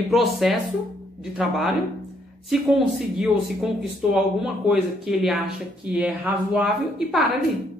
processo de trabalho, se conseguiu ou se conquistou alguma coisa que ele acha que é razoável e para ali.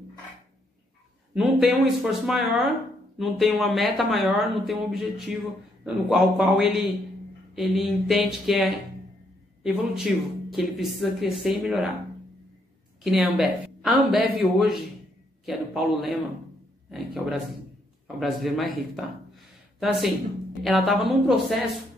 Não tem um esforço maior, não tem uma meta maior, não tem um objetivo no qual, qual ele, ele entende que é evolutivo, que ele precisa crescer e melhorar. Que nem a Ambev. A Ambev hoje, que é do Paulo Lema, né, que é o, Brasil, é o brasileiro mais rico, tá? Então, assim, ela estava num processo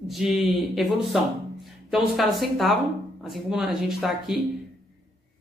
de evolução. Então, os caras sentavam, assim como a gente está aqui,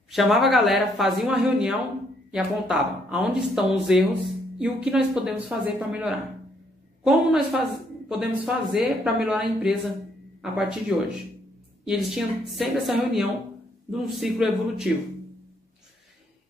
chamava a galera, fazia uma reunião e apontava aonde estão os erros e o que nós podemos fazer para melhorar. Como nós faz, podemos fazer para melhorar a empresa a partir de hoje. E eles tinham sempre essa reunião de um ciclo evolutivo.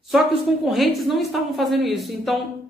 Só que os concorrentes não estavam fazendo isso. Então,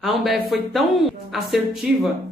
a Ambev foi tão assertiva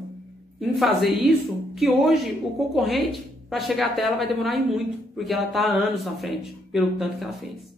em fazer isso que hoje o concorrente, para chegar até ela, vai demorar muito, porque ela está anos na frente, pelo tanto que ela fez.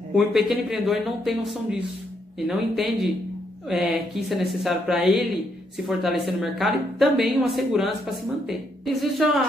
É. O pequeno empreendedor não tem noção disso. Ele não entende é, que isso é necessário para ele se fortalecer no mercado e também uma segurança para se manter. Existe uma,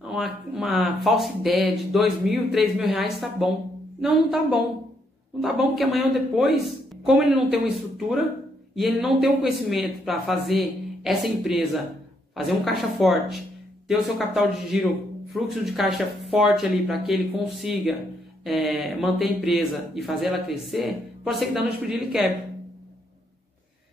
uma, uma, falsa ideia de dois mil, três mil reais está bom. Não, não está bom. Não está bom porque amanhã ou depois, como ele não tem uma estrutura e ele não tem um conhecimento para fazer essa empresa fazer um caixa forte, ter o seu capital de giro, fluxo de caixa forte ali para que ele consiga é, manter a empresa e fazer ela crescer, pode ser que da noite para ele quebre.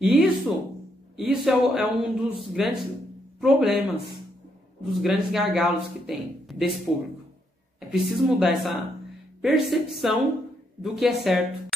E isso, isso é, o, é um dos grandes problemas, dos grandes gargalos que tem desse público. É preciso mudar essa percepção do que é certo